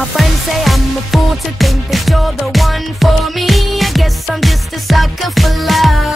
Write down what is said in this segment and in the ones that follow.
My friends say I'm a fool to think that you're the one for me. I guess I'm just a sucker for love.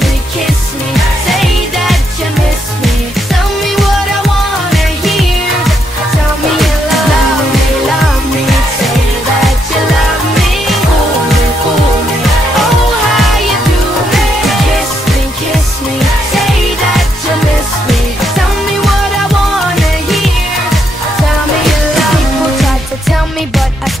me, but I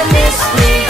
to miss me.